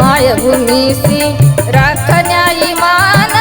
मायभूमीसी राखण्या इमान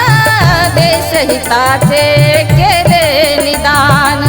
देशहिताचे केले निदान.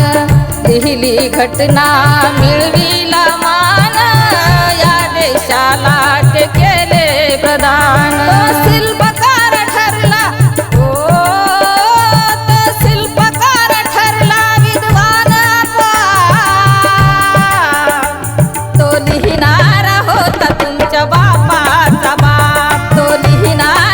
लिहिली घटना मिळविला मान या देशाला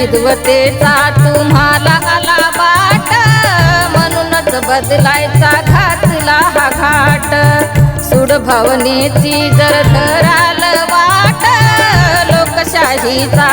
विद्वतेचा तुम्हाला आला बाट म्हणूनच बदलायचा घातला हा घाट. सुड भावनेची जर धराल वाट. लोकशाहीचा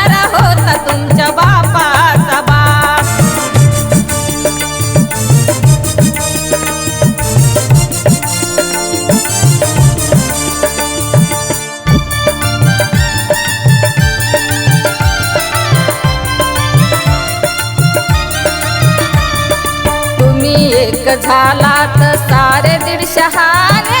एक एक झालात सारे दीडशहाने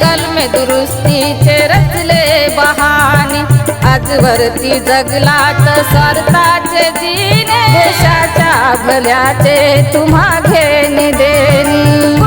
कलमे दुरुस्तीचे रचले बहाने आजवरती जगलात स्वार्थाचे दिने. देशाच्या भल्याचे तुम्हा घेणे देणे.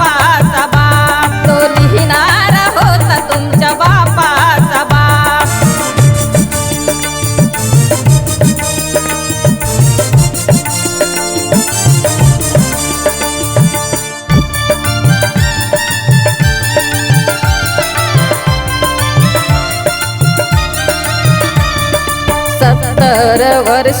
सत्तर वर्ष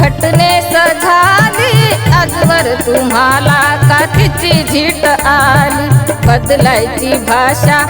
घटनेस झाली आजवर तुम्हाला का तिची झीट आली. बदलायची भाषा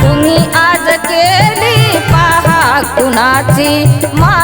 तुम्ही आज केली. पहा कुणाची मा